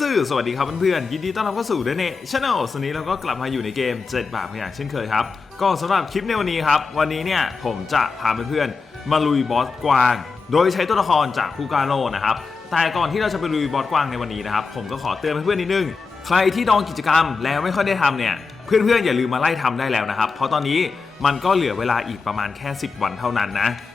สื่อสวัสดีครับเพื่อนๆยินดีต้อนรับเข้าสู่เดเน่ช n แนลวันนี้เราก็กลับมาอยู่ในเกม 7 บาทอย่างเช่นเคยครับ ก็สำหรับคลิปในวันนี้ครับ วันนี้เนี่ยผมจะพาเพื่อนๆมาลุยบอสกวาง โดยใช้ตัวละครจากคูกาโนนะครับ แต่ก่อนที่เราจะไปลุยบอสกวางในวันนี้นะครับ ผมก็ขอเตือนเพื่อนๆนิดนึง ใครที่ดองกิจกรรมแล้วไม่ค่อยได้ทำเนี่ยเพื่อนๆอย่าลืมมาไล่ทำได้แล้วนะครับ เพราะตอนนี้มันก็เหลือเวลาอีกประมาณแค่ 10 วันเท่านั้นนะ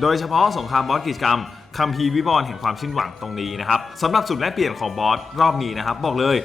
โดยเฉพาะสงครามบอสกิจกรรม คำพีวิบอลแห่งความชิ้นหวังตรงนี้นะครับสำหรับสุดแลกเปลี่ยนของบอสรอบนี้นะครับ บอกเลย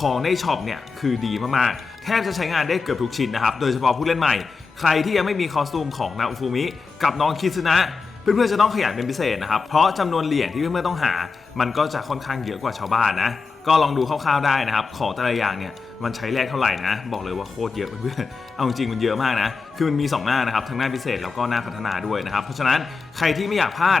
ของในช็อปเนี่ยคือดีมากๆ แทบจะใช้งานได้เกือบทุกชิ้นนะครับ โดยเฉพาะผู้เล่นใหม่ ใครที่ยังไม่มีคอสตูมของนาอุฟูมิ กับน้องคิซึนะเพื่อนๆจะต้องขยันเป็นพิเศษนะครับ เพราะจำนวนเหรียญที่เพื่อนๆต้องหา มันก็จะค่อนข้างเยอะกว่าชาวบ้านนะ ก็ลองดูคร่าวๆได้นะครับ ของแต่ละอย่างเนี่ยมันใช้แรกเท่าไหร่นะ บอกเลยว่าโคตรเยอะเพื่อนๆเอาจริงๆมันเยอะมากนะ คือมันมี 2 หน้านะครับ ทั้งหน้าพิเศษแล้วก็หน้าพัฒนาด้วยนะครับ เพราะฉะนั้นใครที่ไม่อยากพลาด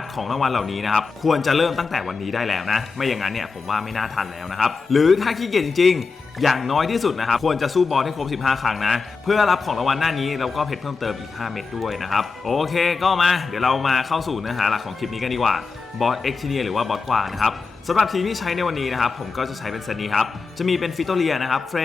ของรางวัลเหล่านี้นะครับ ควรจะเริ่มตั้งแต่วันนี้ได้แล้วนะ ไม่อย่างนั้นเนี่ยผมว่าไม่น่าทันแล้วนะครับ หรือถ้าขี้เกียจจริงๆอย่างน้อยที่สุดนะครับ ควรจะสู้บอสให้ครบ 15 ครั้งนะ เพื่อรับของรางวัลหน้านี้แล้วก็เพชรเพิ่มเติมอีก 5 เม็ดด้วยนะครับ โอเคก็มา เดี๋ยวเรามาเข้าสู่เนื้อหาหลักของคลิปนี้กันดีกว่าบอสเอ็กทีเนียหรือว่าบอสกวางนะครับ สำหรับทีมที่ใช้ในวันนี้นะครับ ผมก็จะใช้เป็นเซตนี้ครับ จะมีเป็นฟิโตเรียนะครับเฟร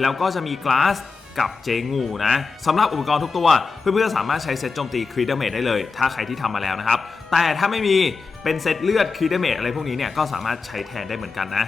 แล้วก็จะมีกลาสกับเจงูนะสำหรับอุปกรณ์ทุกตัว เพื่อนๆสามารถใช้เซตโจมตีครีเดเมดได้เลย ถ้าใครที่ทำมาแล้วนะครับ แต่ถ้าไม่มีเป็นเซตเลือดครีเดเมดอะไรพวกนี้เนี่ยก็สามารถใช้แทนได้เหมือนกันนะ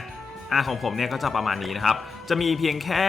อาของผมเนี่ยก็จะประมาณนี้นะครับ จะมีเพียงแค่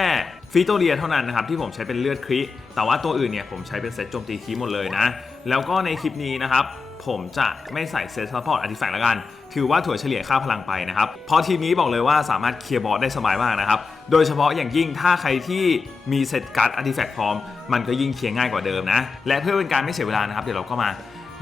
ฟิโตเรียเท่านั้นนะครับที่ผมใช้เป็นเลือดครีแต่ว่าตัวอื่นเนี่ยผมใช้เป็นเซตโจมตีครีหมดเลยนะ แล้วก็ในคลิปนี้นะครับ ผมจะไม่ใส่เซตซัพพอร์ตอาร์ติแฟกต์แล้วกัน ถือว่าถั่วเฉลี่ยค่าพลังไปนะครับ เพราะทีมนี้บอกเลยว่าสามารถเคลียร์บอสได้สบายมากนะครับ โดยเฉพาะอย่างยิ่งถ้าใครที่มีเซตการ์ดอาร์ติแฟกต์พร้อม มันก็ยิ่งเคลียร์ง่ายกว่าเดิมนะ และเพื่อเป็นการไม่เสียเวลานะครับ เดี๋ยวเราก็มา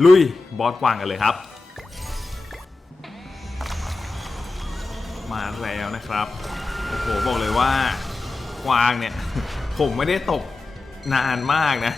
ลุยบอสกวางกันเลยครับ มาแล้วนะครับ โอ้โหบอกเลยว่ากวางเนี่ยผมไม่ได้ตกนานมากนะ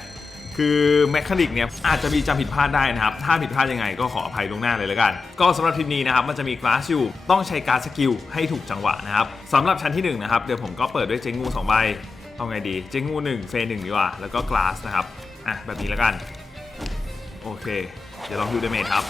คือแมคานิกเนี่ยอาจจะมีจำผิดพลาดได้นะครับ ถ้าผิดพลาดยังไงก็ขออภัยล่วงหน้าเลยแล้วกัน ก็สำหรับทีมนี้นะครับมันจะมีคลาสอยู่ ต้องใช้การสกิลให้ถูกจังหวะนะครับสำหรับชั้นที่1นะครับเดี๋ยวผมก็เปิดด้วยเจงู2ใบเอาไงดี เจงู1 เฟย์หนึ่งดีกว่า แล้วก็กลาสนะครับอะแบบนี้แล้วกัน โอเค เดี๋ยวลองดูเดเมจครับ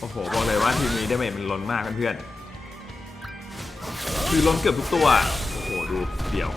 โอ้โหบอกเลยว่าทีมนี้เดเมจมันล้นมากเพื่อนคือล้นเกือบทุกตัว โอ้โหดูเดี๋ยว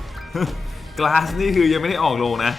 กลาสนี่คือยังไม่ได้ออกโรงนะ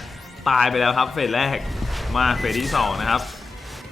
ตายไปแล้วครับเฟสแรกมาเฟสที่2นะครับ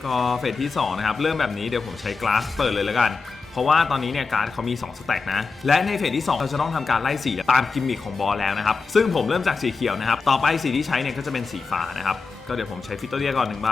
ก็เฟสที่2นะครับเริ่มแบบนี้เดี๋ยวผมใช้กลาสเปิดเลยแล้วกัน เพราะว่าตอนนี้เนี่ยการ์ดเขามี 2 สแต็กนะ และในเฟสที่ 2 เราจะต้องทำการไล่สีตามกิมมิคของบอลแล้วนะครับ ซึ่งผมเริ่มจากสีเขียวนะครับ ต่อไปสีที่ใช้เนี่ยก็จะเป็นสีฟ้านะครับ ก็เดี๋ยวผมใช้ฟิโตเรียก่อนหนึ่งใบ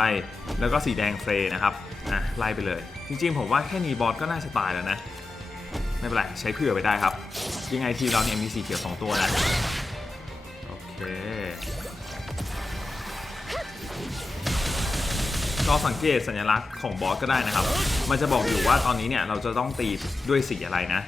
แล้วก็สีแดงเฟรนะครับอะไล่ไปเลย จริงๆ ผมว่าแค่นี้บอสก็น่าจะตายแล้วนะไม่เป็นไรใช้เผื่อไปได้ครับยังไงทีเราเนี่ยมีสีเขียวสองตัวนะโอเค น้สังเกตสัญลักษณ์ของบอสก็ได้นะครับ มันจะบอกอยู่ว่าตอนนี้เนี่ยเราจะต้องตีด้วยสีอะไรนะ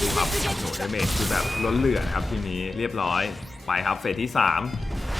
ดูครับโหดเมจคือแบบล้นเหลือครับทีนี้เรียบร้อยไปครับเฟสที่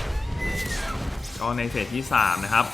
3 ก็ในเฟสที่ 3 นะครับ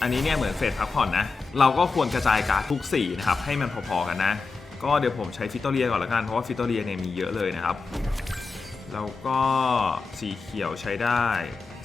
อันนี้เนี่ยเหมือนเฟสพักผ่อนนะ เราก็ควรกระจายการทุกสีนะครับ ให้มันพอๆกันนะ ก็เดี๋ยวผมใช้ฟิโตเรียก่อนละกัน เพราะว่าฟิโตเรียเนี่ยมีเยอะเลยนะครับ แล้วก็สีเขียวใช้ได้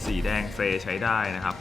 สีแดงเซใช้ได้นะครับ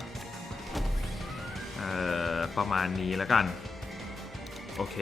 ประมาณนี้แล้วกัน โอเค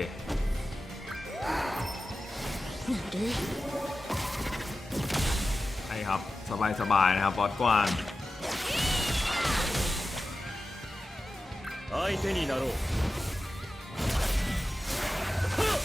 ไอ้ครับ สบายสบายนะครับ บอสกวาง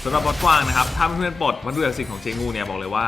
สำหรับบอสกวางนะครับ ถ้าเพื่อนๆปลดวัตถุดักสิ่งของเจงูเนี่ย บอกเลยว่า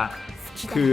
คือ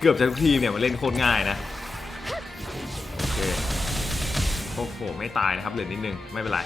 เกือบจะทุกทีเนี่ย มันเล่นโคตรง่ายนะ โหไม่ตายนะครับเหลือนิดนึงไม่เป็นไร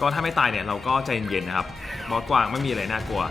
ก็ถ้าไม่ตายเนี่ยเราก็ใจเย็นๆนะครับบอสกวางไม่มีอะไรน่ากลัว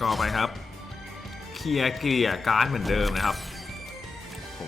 ก็ไปครับ เคลียร์เกลียการ์ดเหมือนเดิมนะครับ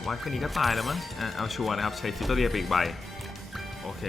ว่าแค่นี้ก็ตายแล้วมั้งอะเอาชัวร์นะครับ ใช้ฟิตเตอร์เรียไปอีกใบ โอเค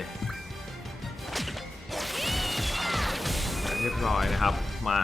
เรียบร้อยนะครับ มา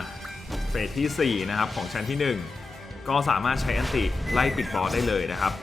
เฟสที่ 4 นะครับ ของชั้นที่ 1 ก็สามารถใช้อันติไล่ปิดบอสได้เลยนะครับ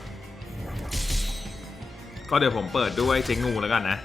ก็เดี๋ยวผมเปิดด้วยเจงงูแล้วกันนะ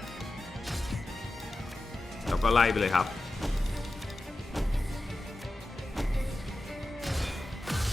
แล้วก็ไล่ไปเลยครับ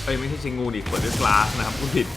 เอ้ยไม่ใช่เจงงูดิเปิดด้วยกลาสนะครับพูดผิด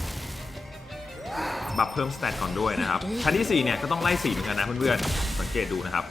บัฟเพิ่มสเตตก่อนด้วยนะครับชั้นที่ 4 เนี่ยก็ต้องไล่สีเหมือนกันนะเพื่อนๆ สังเกตดูนะครับ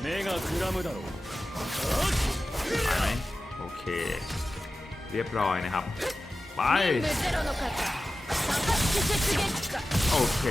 ไปโอเค เรียบร้อยนะครับ ไป โอเค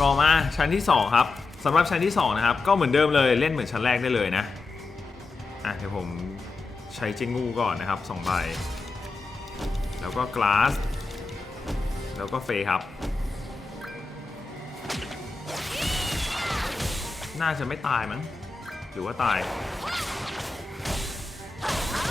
ก็มาชั้นที่ 2 ครับ สำหรับชั้นที่ 2 นะครับ ก็เหมือนเดิมเลยเล่นเหมือนชั้นแรกได้เลยนะอะเดี๋ยวผมใช้เจงงูก่อนนะครับ2ใบแล้วก็กลาสแล้วก็เฟย์ครับ น่าจะไม่ตายมั้งหรือว่าตาย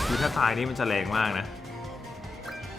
คือถ้าตายนี่มันจะแรงมากนะ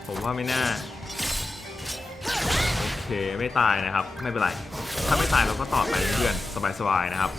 ผมว่าไม่น่า เคไม่ตายนะครับ ไม่เป็นไร ถ้าไม่ตายเราก็ต่อไปเพื่อนสบายๆนะครับ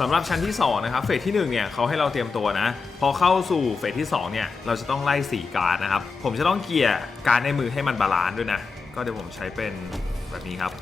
สำหรับชั้นที่ 2 นะครับ เฟสที่ 1 เนี่ยเขาให้เราเตรียมตัวนะ พอเข้าสู่เฟสที่ 2 เนี่ย เราจะต้องไล่ 4 การนะครับ ผมจะต้องเกียร์การในมือให้มันบาลานซ์ด้วยนะ ก็เดี๋ยวผมใช้เป็นแบบนี้ครับ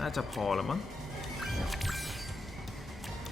น่าจะพอแล้วมั้ง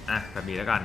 อะ แบบนี้แล้วกัน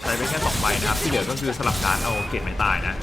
ใช้ไปแค่สองใบนะครับ ที่เหลือก็คือสลับการเอาเกตไม่ตายนะ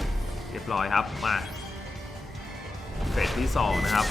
เรียบร้อยครับ มา เฟสที่ 2 นะครับ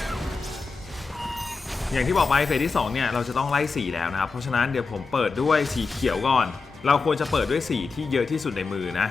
อย่างที่บอกไปเฟสที่ 2 เนี่ย เราจะต้องไล่สีแล้วนะครับ เพราะฉะนั้นเดี๋ยวผมเปิดด้วยสีเขียวก่อน เราควรจะเปิดด้วยสีที่เยอะที่สุดในมือนะ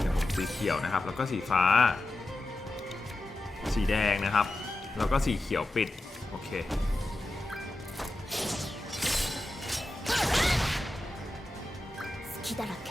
เดี๋ยวผมสีเขียวนะครับ แล้วก็สีฟ้า สีแดงนะครับ แล้วก็สีเขียวปิด โอเค 隙だらけ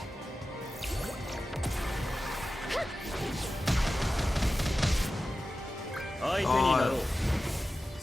相手になろう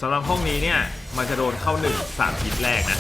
สำหรับห้องนี้เนี่ย มันจะโดนเข้า 1 3ฮิตแรกนะ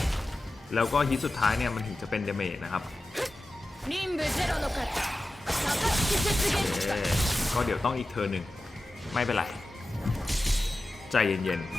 แล้วก็ฮิตสุดท้ายเนี่ยมันถึงจะเป็นเดเมจนะครับ 任務ゼロの方高槻雪月 เอ 花 ก็เดี๋ยวต้องอีกเทอร์นหนึ่ง ไม่เป็นไร ใจเย็นๆ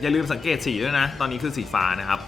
อย่าลืมสังเกตสีด้วยนะ ตอนนี้คือสีฟ้านะครับ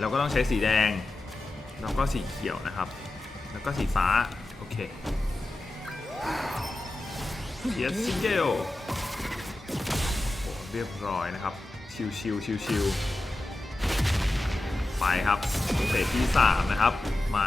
เราก็ต้องใช้สีแดง แล้วก็สีเขียวนะครับ แล้วก็สีฟ้า โอเคเยสซิเกลโอ้เรียบร้อยนะครับ ชิวชิวชิวชิวๆไปครับเฟสที่ 3 นะครับ มา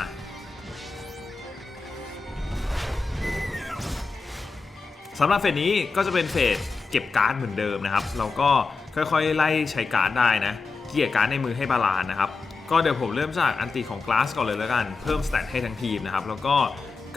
สำหรับเฟสนี้ก็จะเป็นเฟสเก็บการ์ดเหมือนเดิมนะครับ เราก็ ค่อยๆ ไล่ใช้การ์ดได้นะ เกี่ยการ์ดในมือให้บาลานนะครับ ก็เดี๋ยวผมเริ่มจากอันติของกลาสก่อนเลยแล้วกัน เพิ่มสเตตให้ทั้งทีมนะครับ แล้วก็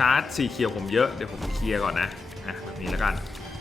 การ์ดสีเขียวผมเยอะ เดี๋ยวผมเคลียร์ก่อนนะอะแบบนี้แล้วกัน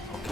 โอเค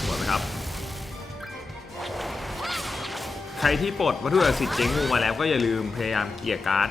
สวยไหมครับ ใครที่ปลดวัตถุศักดิ์สิทธิ์เจ๊งงูมาแล้วก็อย่าลืมพยายามเกลี่ยการ์ด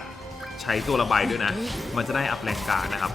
ใช้ตัวระบายด้วยนะ มันจะได้อัพแรงการ์ดนะครับ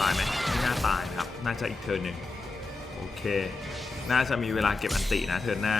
ตายไหมไม่น่าตายนะครับ น่าจะอีกเทิร์นหนึ่งโอเค น่าจะมีเวลาเก็บอันตินะเทิร์นหน้า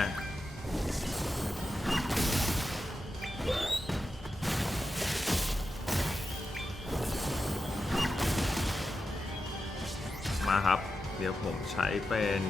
มาครับ เดี๋ยวผมใช้เป็น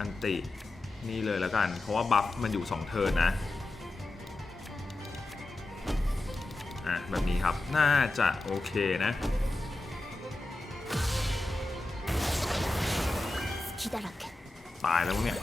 อันตินี่เลยแล้วกัน เพราะว่าบัฟมันอยู่ 2 เทิร์นนะ แบบนี้ครับ น่าจะโอเคนะ ตายแล้วเนี่ย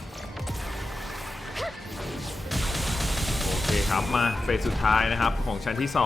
โอเคครับมาเฟสสุดท้ายนะครับของชั้นที่ 2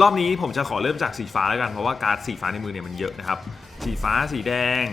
รอบนี้ผมจะขอเริ่มจากสีฟ้าแล้วกันเพราะว่าการ์ดสีฟ้าในมือเนี่ยมันเยอะนะครับ สีฟ้าสีแดง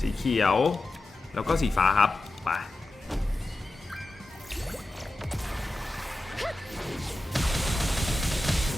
สีเขียว แล้วก็สีฟ้าครับไป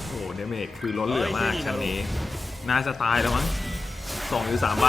โอ้โหเดเมจคือล้นเหลือมากชั้นนี้ น่าจะตายแล้วมั้งสองหรือสามใบ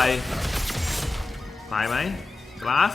ตายไหมกลาส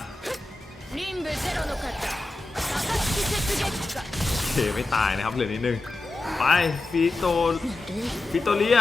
เคไม่ตายนะครับเหลือนิดนึง ไปฟิโตฟิโตเลีย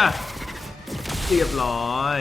เรียบร้อย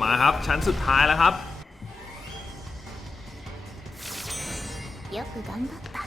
มาครับชั้นสุดท้ายแล้วครับ よく頑張った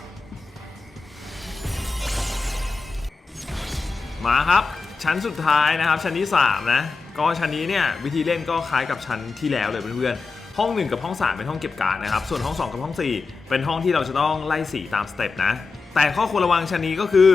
มาครับชั้นสุดท้ายนะครับ ชั้นที่ 3 นะ ก็ชั้นนี้เนี่ยวิธีเล่นก็คล้ายกับชั้นที่แล้วเลยเพื่อนๆห้อง 1 กับห้อง 3 เป็นห้องเก็บการ์ดนะครับ ส่วนห้อง 2 กับห้อง 4 เป็นห้องที่เราจะต้องไล่สีตามสเต็ปนะ แต่ข้อควรระวังชั้นนี้ก็คือ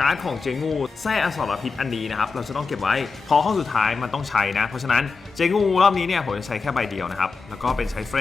การ์ดของเจงูแท้อสรพิษอันนี้นะครับ เราจะต้องเก็บไว้เพอห้องสุดท้ายมันต้องใช้นะ เพราะฉะนั้นเจงูรอบนี้เนี่ยผมจะใช้แค่ใบเดียวนะครับ แล้วก็เป็นใช้เฟร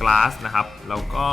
กลาสนะครับแล้วก็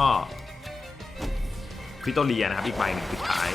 ฟิโตเลียนะครับ อีกใบหนึ่งปิดท้าย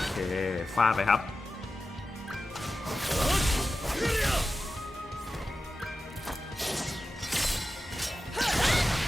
โอเคฟาดไปครับ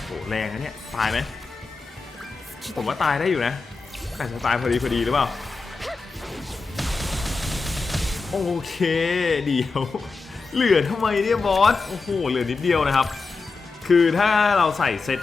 โหแรงนะเนี่ย ตายไหม ผมว่าตายได้อยู่นะแต่จะตายพอดีพอดีหรือเปล่า โอเคเดียว เหลือทำไมเนี่ยบอส โอ้โห เหลือนิดเดียวนะครับ คือถ้าเราใส่เซต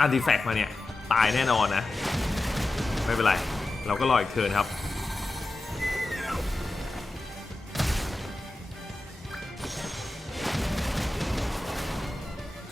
อาร์ติแฟกต์มาเนี่ย ตายแน่นอนนะ ไม่เป็นไร เราก็รออีกเทินครับ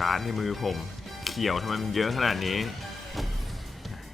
การในมือผมเขียวทำไมมันเยอะขนาดนี้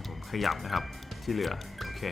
ผมขยับนะครับที่เหลือ โอเค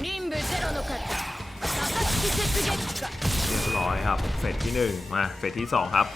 เรียบร้อยครับเฟสที่ 1 มาเฟสที่ 2 ครับ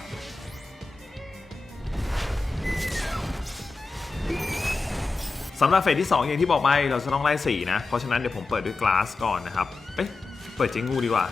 สำหรับเฟสที่ 2 อย่างที่บอกไปเราจะต้องไล่สีนะ เพราะฉะนั้นเดี๋ยวผมเปิดด้วยกลาสก่อนนะครับ เอ๊ะเปิดเจงูดีกว่า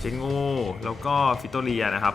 เจงูแล้วก็ฟิโตเรียนะครับ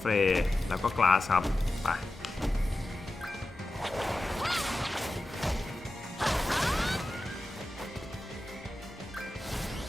เฟรแล้วก็กลาสครับ ไป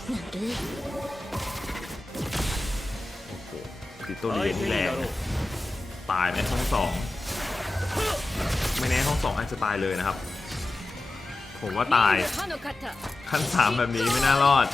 โอ้ฟิโตเรียนแรงตายไหมห้องสอง ไม่แน่ห้องสองอาจจะตายเลยนะครับ ผมว่าตาย ขั้นสามแบบนี้ไม่น่ารอด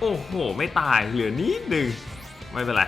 โอ้โห ไม่ตาย เหลือนิดหนึ่ง ไม่เป็นไร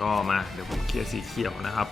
ก็มาเดี๋ยวผมเคลียร์สีเขียวนะครับ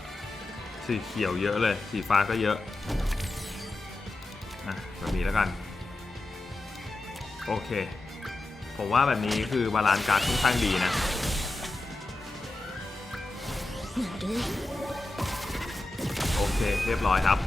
สีเขียวเยอะเลย สีฟ้าก็เยอะ อะแบบนี้แล้วกัน โอเค ผมว่าแบบนี้คือบาลานซ์การ์ดค่อนข้างดีนะ โอเค เรียบร้อยครับ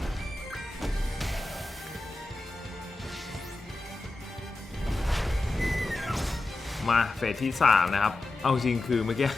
มาเฟสที่ 3 นะครับ เอาจริงคือเมื่อกี้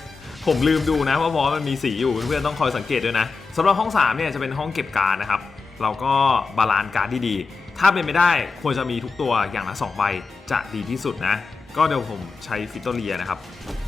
ผมลืมดูนะว่าบอสมันมีสีอยู่เพื่อนๆต้องคอยสังเกตด้วยนะสำหรับห้อง 3 เนี่ยจะเป็นห้องเก็บการ์ดนะครับ เราก็บาลานซ์การ์ดที่ดี ถ้าเป็นไม่ได้ควรจะมีทุกตัวอย่างละ2ใบจะดีที่สุดนะ ก็เดี๋ยวผมใช้ฟิโตเรียนะครับ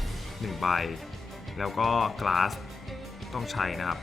1ใบ แล้วก็กลาสต้องใช้นะครับ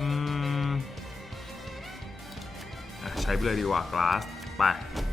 อืมใช้ไปเลยดีกว่ากลาสไป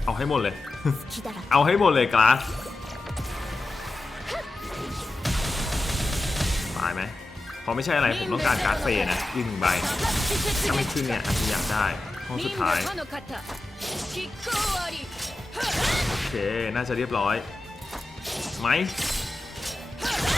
เอาให้หมดเลย เอาให้หมดเลยกลาสตายไหม พอไม่ใช่อะไรผมต้องการการ์ดเซนะอีกหนึ่งใบถ้าไม่ขึ้นเนี่ยอาจจะอยากได้ห้องสุดท้ายโอเคน่าจะเรียบร้อยไหม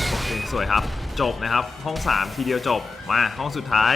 โอเคสวยครับ จบนะครับห้อง 3 ทีเดียวจบมาห้องสุดท้าย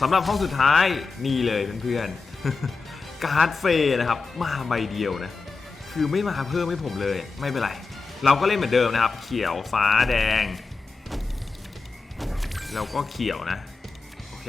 สำหรับห้องสุดท้ายนี่เลยเพื่อนๆการ์ดเฟนะครับมาใบเดียวนะ คือไม่มาเพิ่มให้ผมเลยไม่เป็นไร เราก็เล่นเหมือนเดิมนะครับ เขียวฟ้าแดง แล้วก็เขียวนะ โอเค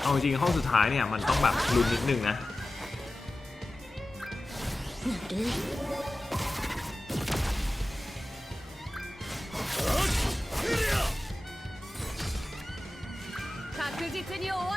เอาจริงห้องสุดท้ายเนี่ย มันต้องแบบลุ้นนิดนึงนะ確実に終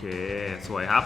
โสวยครับ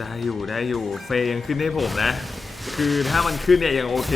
ได้อยู่ได้อยู่เฟยยังขึ้นให้ผมนะ คือถ้ามันขึ้นเนี่ยยังโอเค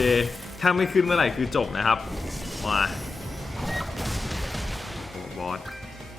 ถ้าไม่ขึ้นเมื่อไหร่คือจบนะครับมาโอ้บอส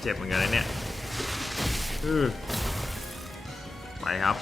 เจ็บเหมือนกันนะเนี่ยอไปครับ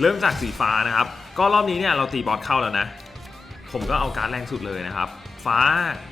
เริ่มจากสีฟ้านะครับ ก็รอบนี้เนี่ยเราตีบอสเข้าแล้วนะ ผมก็เอาการดแรงสุดเลยนะครับ ฟ้า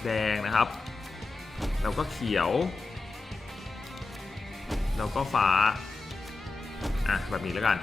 แดงนะครับ แล้วก็เขียว แล้วก็ฟ้า อะ แบบนี้แล้วกัน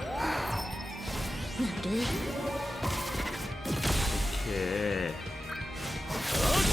โอเค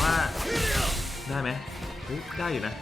ว่าได้ไหมเฮ้ยได้อยู่นะ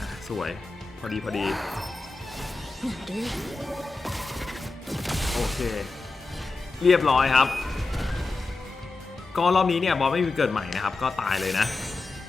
อะสวย พอดีพอดี โอเค เรียบร้อยครับ ก็รอบนี้เนี่ยบอสไม่มีเกิดใหม่นะครับ ก็ตายเลยนะ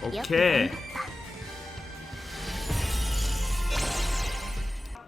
โอเค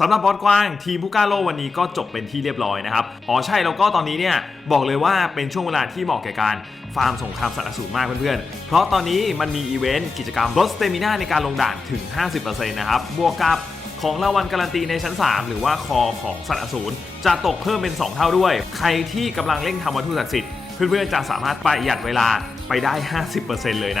สำหรับบอสกว้างทีมผู้กล้าโลวันนี้ก็จบเป็นที่เรียบร้อยนะครับ อ๋อใช่แล้วก็ตอนนี้เนี่ยบอกเลยว่าเป็นช่วงเวลาที่เหมาะแก่การฟาร์มสงครามสัตว์อสูรมากเพื่อนๆ เพราะตอนนี้มันมีอีเวนต์กิจกรรมลดสเตมิน่าในการลงด่านถึง 50%นะครับ บวกกับของรางวัลการันตีในชั้น 3 หรือว่าคอของสัตว์อสูรจะตกเพิ่มเป็น 2 เท่าด้วย ใครที่กำลังเร่งทำวัตถุศักดิ์สิทธิ์ เพื่อนๆจะสามารถประหยัดเวลาไปได้ 50%เลยน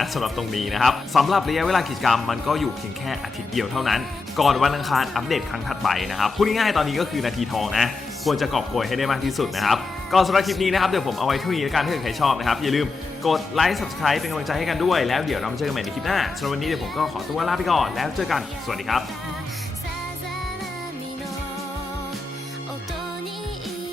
ะสำหรับตรงนี้นะครับสำหรับระยะเวลากิจกรรมมันก็อยู่เพียงแค่อาทิตย์เดียวเท่านั้น ก่อนวันอังคารอัปเดตครั้งถัดไปนะครับพูดง่ายๆตอนนี้ก็คือนาทีทองนะควรจะกอบโกยให้ได้มากที่สุดนะครับก็สำหรับคลิปนี้นะครับเดี๋ยวผมเอาไว้เท่านี้แล้วกันถ้าเกิดใครชอบนะครับอย่าลืมกดไลค์ subscribe เป็นกำลังใจให้กันด้วยแล้วเดี๋ยวเรามาเจอกันใหม่ในคลิปหน้าสำหรับวันนี้เดี๋ยวผมก็ขอตัวลาไปก่อนแล้วเจอกันสวัสดีครับ